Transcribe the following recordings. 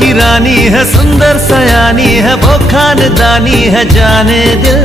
की रानी है सुंदर सयानी है, वो खानदानी है, जाने दिल।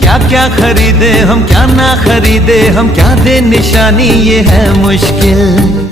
क्या क्या खरीदे हम, क्या ना खरीदे हम, क्या दे निशानी, ये है मुश्किल।